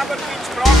aber mit Sprache.